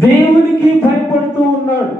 దేవునికి భయపడుతూ ఉన్నాడు.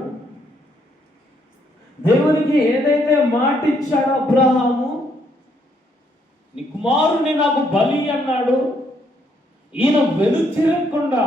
దేవునికి ఏదైతే మాటిచ్చాడో అబ్రహాము నీ కుమారుని నాకు బలి అన్నాడు. ఈయన వెలుచిరకుండా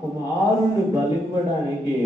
కుమారుని బలివ్వడానికి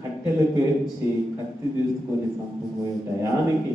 కట్టెలు పేర్చి కత్తి తీసుకొని చంపబోయే టయానికి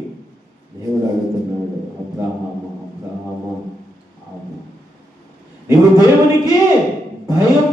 దేవుడు అడుగుతున్నాడు అబ్రహామ అబ్రహామ నీవు దేవునికి భయం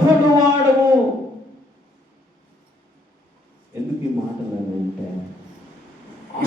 ఎందుకు ఈ అంటే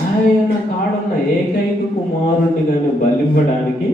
ఆయన కాడున్న ఏకైక కుమారుణ్ణి కానీ బలివ్వడానికి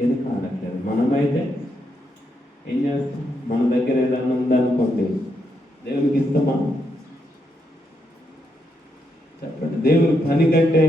ఎందుకు ఆడట్లేదు మనమైతే ఏం చేస్తాం? మన దగ్గర ఏదైనా ఉందనుకోండి దేవునికి ఇస్తామా? చెప్పండి. దేవుని పని కంటే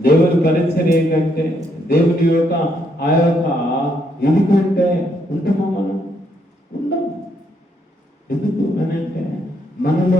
దేవుని పరిచర్య కంటే దేవుని యొక్క ఆ యొక్క ఇది కంటే ఉంటామా మనం? ఉండం. ఎందుకు అని అంటే మనలో